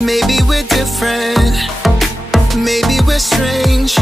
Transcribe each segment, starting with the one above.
Maybe we're different, maybe we're strange.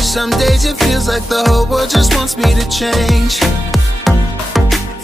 Some days it feels like the whole world just wants me to change.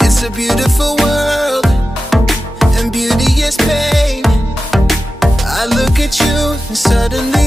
It's a beautiful world, and beauty is pain. I look at you, and suddenly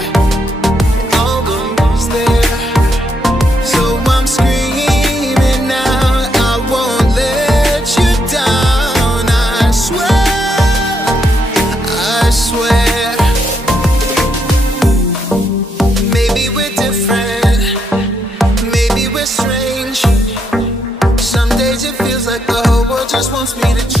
the whole world just wants me to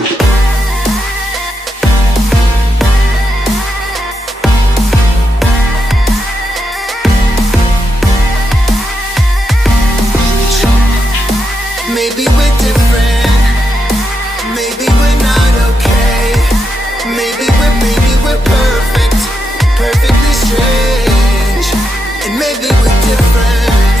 different,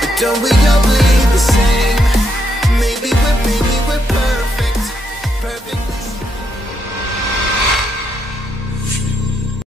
but don't we all bleed?